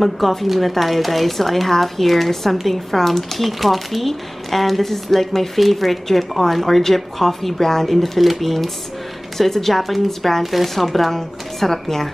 mag-coffee muna tayo, guys. So, I have here something from Key Coffee. And this is like my favorite drip on or drip coffee brand in the Philippines. So, it's a Japanese brand pero sobrang sarap niya.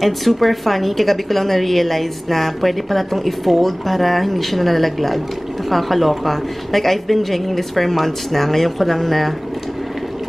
And super funny, kagabi ko lang na-realize na pwede pala itong i-fold para hindi siya nalalaglag. Nakakaloka. Like, I've been drinking this for months na. Ngayon ko lang na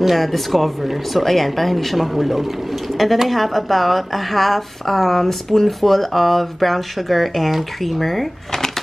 na-discover. So, ayan, para hindi siya mahulog. And then I have about a half um, spoonful of brown sugar and creamer.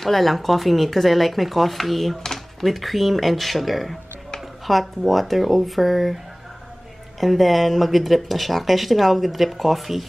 Wala lang, coffee meat because I like my coffee with cream and sugar. Hot water over and then mag-drip na siya. Kaya siya tinawag drip coffee.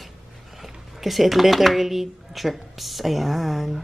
Kasi it literally drips. Ayan.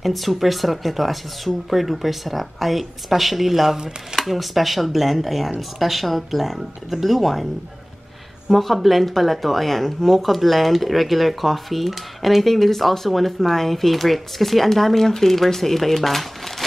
And super sarap nito. As in, super duper sarap. I especially love yung special blend. Ayan. Special blend. The blue one. Mocha blend pala to. Ayan. Mocha blend, regular coffee. And I think this is also one of my favorites. Kasi ang dami yung flavors sa iba-iba.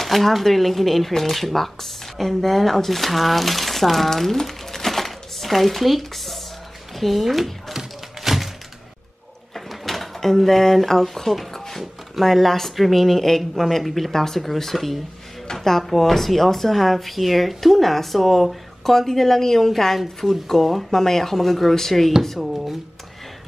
I'll have their link in the information box. And then I'll just have some Skyflakes. Okay. And then I'll cook my last remaining egg. Mamaya bibili pa ako sa grocery. Tapos, we also have here tuna. So, konti na lang yung canned food ko. Mamaya ako mag-grocery. So,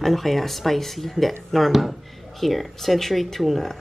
ano kaya? Spicy? Hindi. Normal. Here. Century tuna.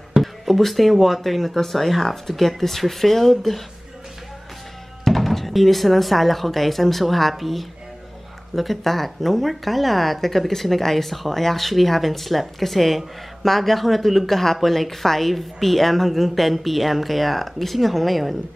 Ubus na yung water na to. So, I have to get this refilled. Linis na ng sala ko, guys. I'm so happy. Look at that. No more kalat. Kagabi kasi nag-ayos ako. I actually haven't slept. Kasi maaga ako natulog kahapon like 5 p.m. hanggang 10 p.m. Kaya gising ako ngayon.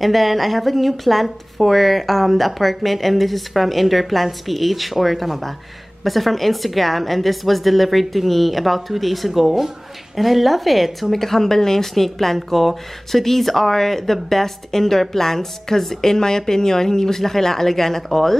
And then, I have a new plant for um, the apartment. And this is from Indoor Plants PH. Or, tama ba? Basta from Instagram. And this was delivered to me about two days ago. And I love it. So, may kakambal na yung snake plant ko. So, these are the best indoor plants. Because, in my opinion, hindi mo sila kailangan alagaan at all.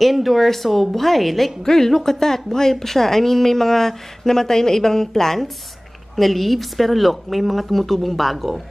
Indoor, so, buhay. Like, girl, look at that. Buhay pa siya. I mean, may mga namatay na ibang plants na leaves. Pero look, may mga tumutubong bago.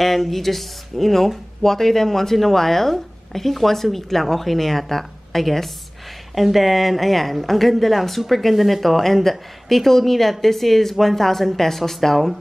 And you just, you know, water them once in a while. I think once a week lang, okay na yata. I guess. And then, ayan, ang ganda lang. Super ganda nito. And they told me that this is 1,000 pesos daw.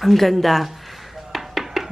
Ang ganda.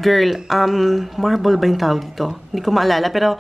Girl, um, marble ba yung tawag dito? Hindi ko maalala. Pero,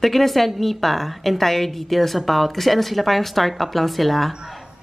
they're gonna send me pa entire details about, kasi ano sila, parang startup lang sila.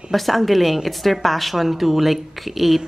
Basta ang galing. It's their passion to, like, create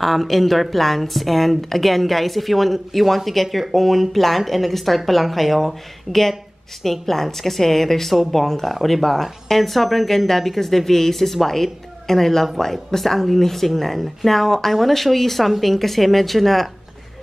um, indoor plants. And again, guys, if you want you want to get your own plant and nag-start pa lang kayo, get snake plants kasi they're so bongga, o diba? And sobrang ganda because the vase is white and I love white. Basta ang linis tingnan. Now, I wanna show you something kasi medyo na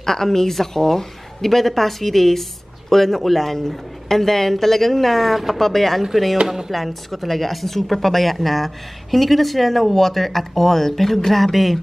a-amaze ako. Di ba the past few days, ulan na ulan. And then, talagang napapabayaan ko na yung mga plants ko talaga. As in, super pabaya na. Hindi ko na sila na-water at all. Pero grabe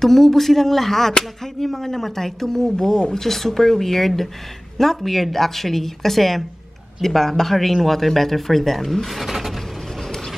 tumubo silang lahat. Like, kahit yung mga namatay, tumubo. Which is super weird. Not weird, actually. Kasi, di ba, baka rainwater better for them.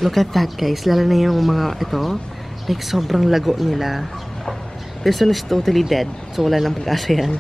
Look at that, guys. Lalo na yung mga ito. Like, sobrang lago nila. This one is totally dead. So, wala lang pag-asa yan.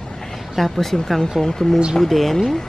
Tapos, yung kangkong tumubo din.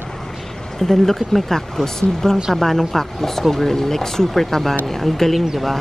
And then, look at my cactus. Sobrang taba ng cactus ko, girl. Like, super taba niya. Ang galing, di ba?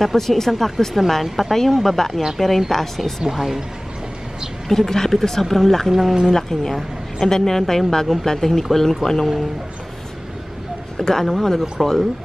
Tapos yung isang cactus naman, patay yung baba niya, pero yung taas niya is buhay. Pero grabe to, sobrang laki ng nilaki niya. And then meron tayong bagong plant hindi ko alam kung anong gaano nga, nag-crawl.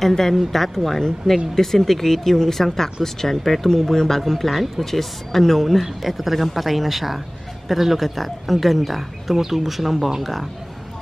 And then that one, nag-disintegrate yung isang cactus dyan, pero tumubo yung bagong plant, which is unknown. Ito talagang patay na siya. Pero look at that, ang ganda. Tumutubo siya ng bongga.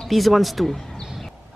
These ones too.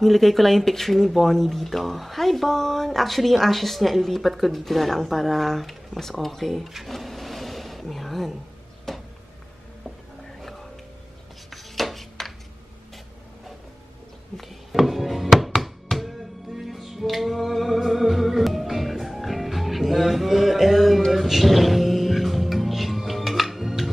Nilagay ko lang yung picture ni Bonnie dito. Hi, Bon! Actually, yung ashes niya, ilipat ko dito na lang para mas okay. Yan.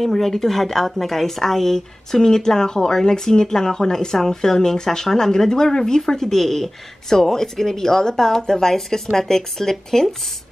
So, I am ready to head out na guys. I sumingit lang ako or nagsingit lang ako ng isang filming session. I'm gonna do a review for today. So, it's gonna be all about the Vice Cosmetics lip tints.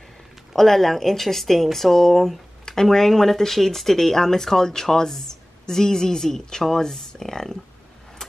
Wala lang, interesting. So, I'm wearing one of the shades today. Um, it's called Choz. ZZZ. Choz. Ayan.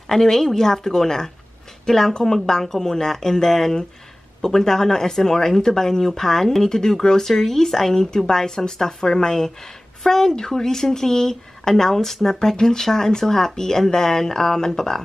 Anyway, we have to go na. Kailangan ko magbangko muna and then pupunta ako ng SM or I need to buy a new pan. I need to do groceries. I need to buy some stuff for my friend who recently announced na pregnant siya. I'm so happy. And then, um, ano pa ba?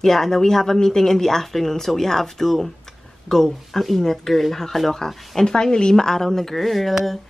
Yeah, and then we have a meeting in the afternoon. So we have to go. Ang init, girl. Nakakaloka. And finally, maaraw na, girl.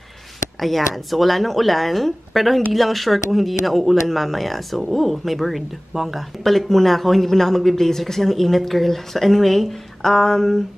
Ayan. So, wala nang ulan. Pero hindi lang sure kung hindi na uulan mamaya. So, ooh, may bird. Bongga. Palit muna ako. Hindi muna ako magbe-blazer kasi ang init, girl. So, anyway, um,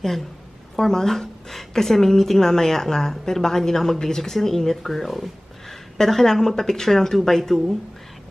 yan. Formal. kasi may meeting mamaya nga. Pero baka hindi na ako mag-blazer kasi ang init, girl. Pero kailangan ko magpa-picture ng 2x2.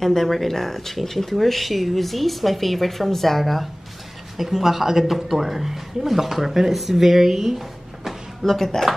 And then we're gonna change into our shoesies. My favorite from Zara. Like, mukha ka agad doktor. Hindi naman doktor, pero it's very... Look at that.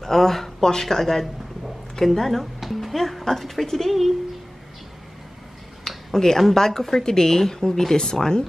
Uh, posh ka agad. Ganda, no? Yeah, outfit for today. Okay, ang bag ko for today will be this one.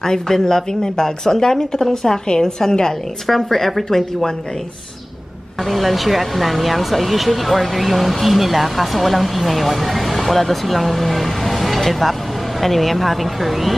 I've been loving my bag. So, ang daming tatanong sa akin, saan galing? It's from Forever 21, guys. Having lunch here at Nanyang. So, I usually order yung tea nila. Kaso walang tea ngayon. Wala daw silang evap. Anyway, I'm having curry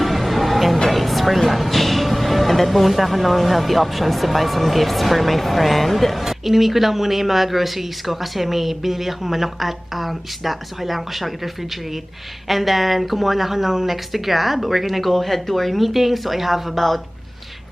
and rice for lunch. And then, pumunta ako ng healthy options to buy some gifts for my friend. Inuwi ko lang muna yung mga groceries ko kasi may binili akong manok at um, isda. So, kailangan ko siyang i-refrigerate. And then, kumuha na ako ng next to grab. We're gonna go head to our meeting. So, I have about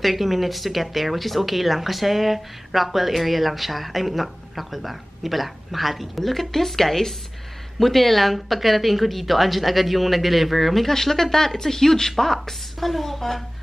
30 minutes to get there, which is okay lang kasi Rockwell area lang siya. I mean, not Rockwell ba? Di pala, Makati. Look at this, guys! Buti na lang, pagkarating ko dito, andyan agad yung nag-deliver. Oh my gosh, look at that! It's a huge box! Hello ka! Look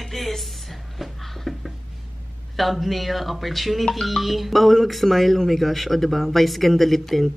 at this! Thumbnail opportunity. Bawal mag-smile. Oh my gosh. O, diba? Vice ganda lip tint.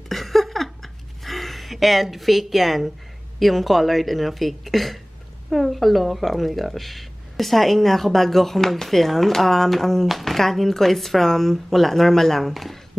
And fake yan. Yung colored, ano, fake. oh, kaloka. Oh my gosh. Saing na ako bago ako mag-film. Um, ang kanin ko is from, wala, normal lang.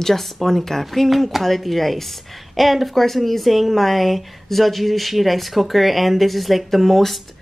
Just Ponica. Premium quality rice. And of course, I'm using my Zojirushi rice cooker. And this is like the most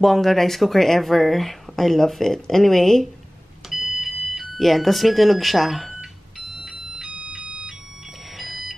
bongga rice cooker ever. I love it. Anyway, yan. Tapos may tunog siya.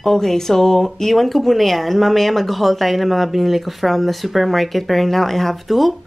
Okay, so, iwan ko muna yan. Mamaya mag-haul tayo ng mga binili ko from the supermarket. Pero now, I have to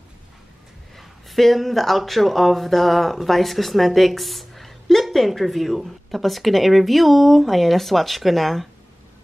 film the outro of the Vice Cosmetics lip tint review. Tapos ko na i-review. Ayan, na-swatch ko na.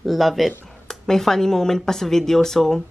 Love it. May funny moment pa sa video, so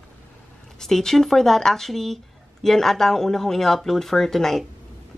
stay tuned for that. Actually, yan ata ang una kong i-upload for tonight.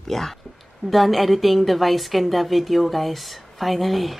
Yeah. Done editing the Vice Ganda video, guys. Finally.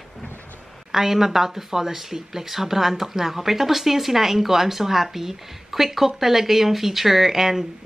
I am about to fall asleep. Like, sobrang antok na ako. Pero tapos na yung sinaing ko. I'm so happy. Quick cook talaga yung feature and,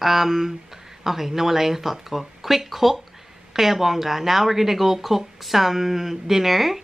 um, okay, nawala yung thought ko. Quick cook, kaya bongga. Now, we're gonna go cook some dinner.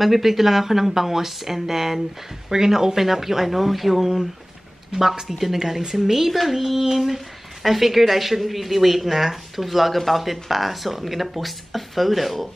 Magpiprito lang ako ng bangus and then, we're gonna open up yung ano, yung box dito na galing sa Maybelline. I figured I shouldn't really wait na to vlog about it pa. So, I'm gonna post a photo.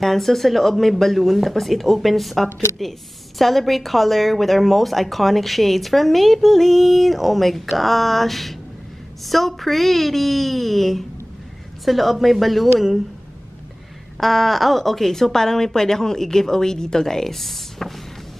Yan. So, sa loob may balloon. Tapos, it opens up to this. Celebrate color with our most iconic shades from Maybelline. Oh my gosh. So pretty. Sa loob may balloon. Uh, oh, okay. So, parang may pwede akong i-give away dito, guys.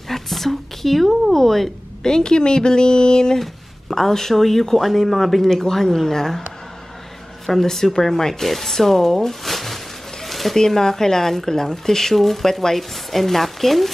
That's so cute. Thank you, Maybelline. I'll show you kung ano yung mga binili ko kanina from the supermarket. So, ito yung mga kailangan ko lang. Tissue, wet wipes, and napkins.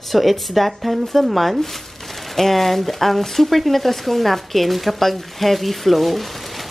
So, it's that time of the month. And, ang super tinatras kong napkin kapag heavy flow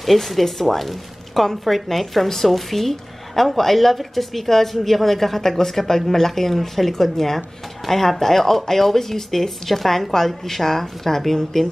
is this one. Comfort Night from Sophie. Ewan ko, I love it just because hindi ako nagkakatagos kapag malaki yung sa likod niya. I have that. I, I always use this. Japan quality siya. Grabe yung tint.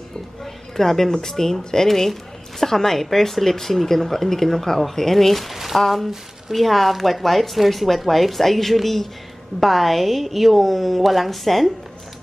Grabe mag-stain. So, anyway, sa kamay. Pero sa lips, hindi ganun ka, hindi ganun ka okay. Anyway, um, we have wet wipes, Nursey wet wipes. I usually buy yung walang scent.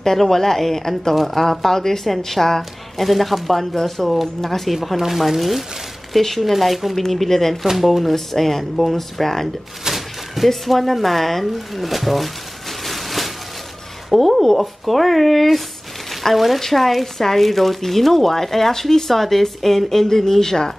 Pero wala eh. Ano to? Uh, powder scent siya. And then naka-bundle. So, nakasave ako ng money. Tissue na lagi kong binibili rin from Bonus. Ayan, Bonus brand. This one naman, ano ba to? Oh, of course! I wanna try sari roti. You know what? I actually saw this in Indonesia.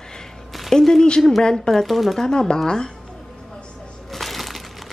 Indonesian brand pala to, no? Tama ba?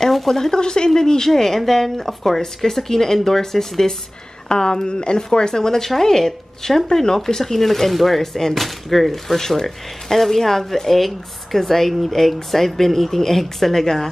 Ewan ko, nakita ko siya sa Indonesia eh. And then, of course, Chris Aquino endorses this. Um, and of course, I wanna try it. Siyempre, no? Chris Aquino nag-endorse. And girl, for sure. And then we have eggs, because I need eggs. I've been eating eggs talaga.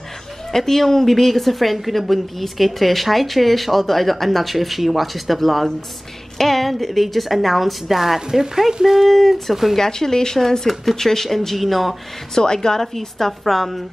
Ito yung bibigay ko sa friend ko na buntis, kay Trish. Hi, Trish! Although I don't, I'm not sure if she watches the vlogs. And they just announced that they're pregnant! So, congratulations to, to Trish and Gino. So, I got a few stuff from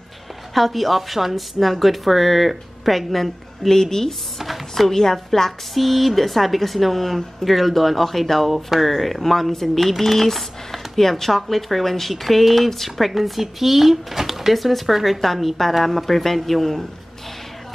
healthy options na good for pregnant ladies. So, we have flaxseed. Sabi kasi nung girl doon, okay daw for mommies and babies. We have chocolate for when she craves. Pregnancy tea. This one is for her tummy para ma-prevent yung...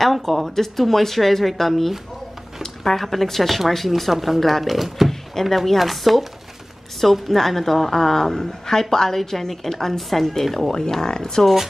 Ewan ko, just to moisturize her tummy. Para kapag nag-stretch marks, hindi sobrang grabe. And then we have soap. Soap na ano to, um, hypoallergenic and unscented. Oh, ayan. So,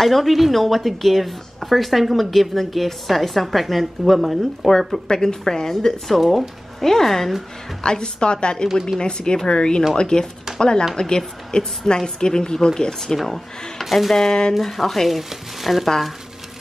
I don't really know what to give. First time ko mag-give ng gifts sa isang pregnant woman or pregnant friend. So, ayan. I just thought that it would be nice to give her, you know, a gift. Wala lang, a gift. It's nice giving people gifts, you know. And then, okay. Ano pa?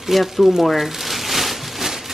We have two more.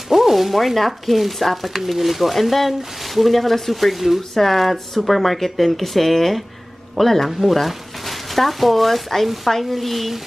Oh, more napkins. Apat yung binili ko. And then, bumili ako ng super glue sa supermarket din kasi wala lang, mura. Tapos, I'm finally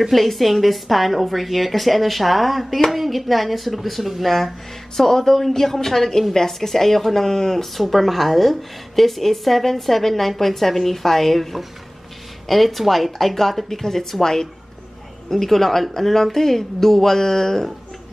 replacing this pan over here. Kasi ano siya, tingnan mo yung gitna niya, sunog na sunog na. So, although hindi ako masyadong nag-invest kasi ayoko ng super mahal, this is 779.75 and it's white. I got it because it's white. Hindi ko lang, ano lang to eh, dual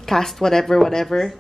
cast, whatever, whatever.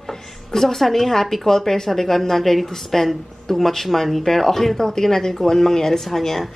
Gusto ko sana yung happy call, pero sabi ko, I'm not ready to spend too much money. Pero okay na to, tingnan natin kung anong mangyari sa kanya.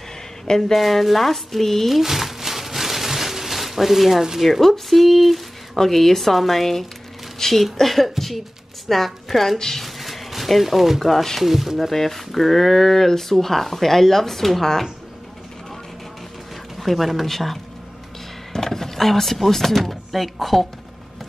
And then, lastly, what do we have here? Oopsie! Okay, you saw my cheat, cheat snack crunch. And, oh gosh, hindi ko na ref. Girl, suha. Okay, I love suha. Okay ba naman siya? I was supposed to, like, cook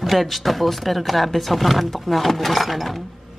vegetables, pero grabe, sobrang antok na ako. Bukas na lang.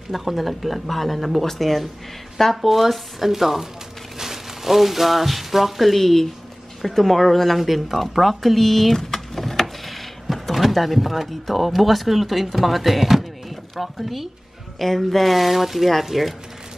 Naku, nalaglag. Bahala na. Bukas na yan. Tapos, ano? Oh gosh, broccoli. For tomorrow na lang din to. Broccoli. Ito, ang dami pa nga dito. Oh. Bukas ko lulutuin ito mga to eh. Anyway, broccoli. And then, what do we have here?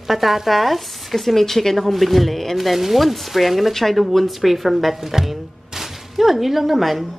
Patatas. Kasi may chicken akong binili. And then, wound spray. I'm gonna try the wound spray from Betadine. Yun, yun lang naman.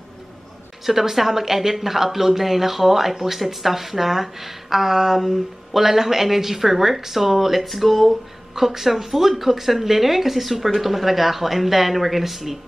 So, tapos na ako mag-edit. Naka-upload na rin ako. I posted stuff na. Um, wala na akong energy for work. So, let's go cook some food, cook some dinner. Kasi super gutom na talaga ako. And then, we're gonna sleep.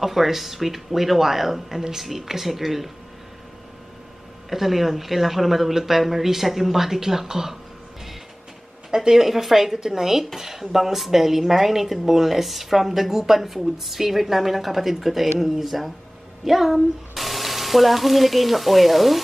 Of course, wait, wait a while. And then sleep. Kasi, girl, ito na yun. Kailangan ko na matulog para ma-reset yung body clock ko. Ito yung ipa-fry ko tonight. Bangus belly. Marinated boneless from the Gupan Foods. Favorite namin ng kapatid ko to, ni Iza. Yum! Wala akong nilagay na oil.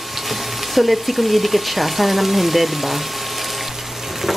So, let's see kung didikit siya. Sana naman hindi, diba?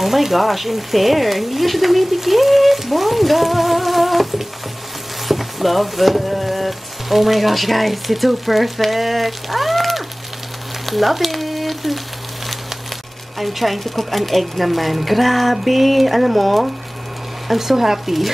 Oh my gosh, in fair. Hindi siya dumidikit. Bongga! Love it. Oh my gosh, guys. It's so perfect. Ah! Love it. I'm trying to cook an egg naman. Grabe! Alam mo, I'm so happy.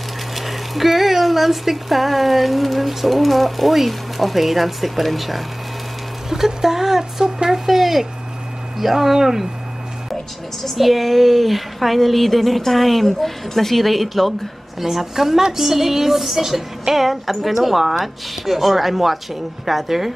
Girl, non-stick pan. I'm so ha- Uy! Okay, non-stick pa rin siya. Look at that! So perfect! Yum! It's just that Yay! Finally, dinner time. Nasira itlog. And I have absolutely your kamatis. decision. And I'm gonna watch, or I'm watching, rather,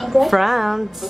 Okay. France.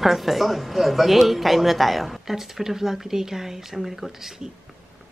Perfect. Fine, yeah, Yay, whoever you kain muna tayo. That's it for the vlog today, guys. I'm gonna go to sleep.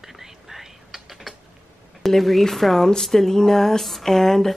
Good night, bye. Delivery from Stelinas and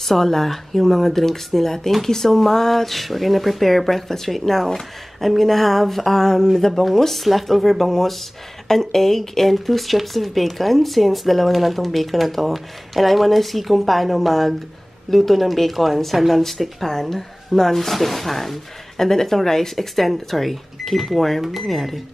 Sola, yung mga drinks nila. Thank you so much. We're gonna prepare breakfast right now. I'm gonna have um, the bangus, leftover bangus, an egg, and two strips of bacon since dalawa na lang tong bacon na to. And I wanna see kung paano magluto ng bacon sa non-stick pan. Non-stick pan. And then itong rice, extend, sorry, keep warm. Nangyari.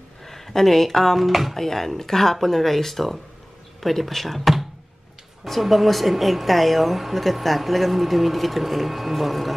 Anyway, um, ayan, kahapon ng rice to. Pwede pa siya. So, bangus and egg tayo. Look at that. Talagang hindi dumidikit yung egg. Ang bongga.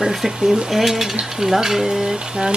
Perfect na yung egg. Love it. I'm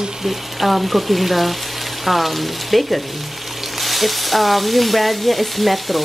um, cooking the um, bacon. It's, um, yung brand niya is Metro.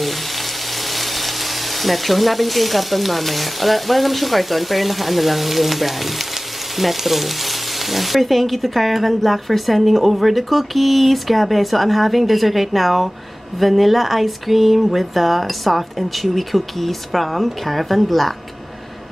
Metro. Hanapin ko yung carton mamaya. Wala, wala naman siyang carton, pero nakaano lang yung brand. Metro. Yeah. Thank you to Caravan Black for sending over the cookies. Grabe. So I'm having dessert right now. Vanilla ice cream with the soft and chewy cookies from Caravan Black.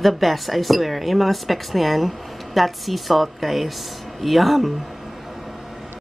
The best, I swear. Yung mga specs na yan, that's sea salt, guys. Yum!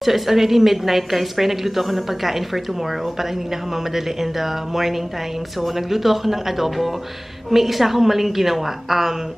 So, it's already midnight, guys. Pero nagluto ako ng pagkain for tomorrow para hindi na ako mamadali in the morning time. So, nagluto ako ng adobo. May isa akong maling ginawa. Um,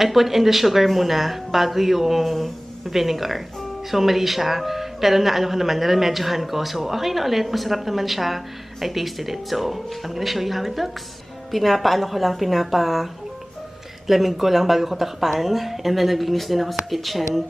I put in the sugar muna bago yung vinegar. So, mali siya. Pero naano ko naman, naramedyohan ko. So, okay na ulit. Masarap naman siya. I tasted it. So, I'm gonna show you how it looks. Pinapaano ko lang, pinapa lamig ko lang bago ko takpan. And then, naglinis din ako sa kitchen.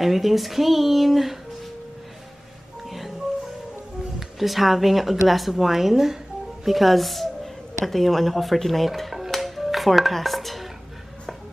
Everything's clean. Ayan. Just having a glass of wine because ito yung ano ko for tonight. Forecast.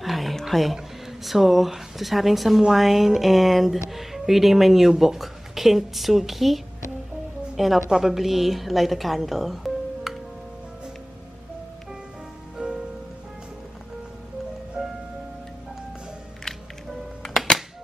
Ay, okay. So, just having some wine and reading my new book, Kintsugi. And I'll probably light a candle.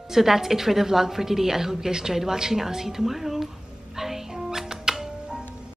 So that's it for the vlog for today. I hope you guys enjoyed watching. I'll see you tomorrow.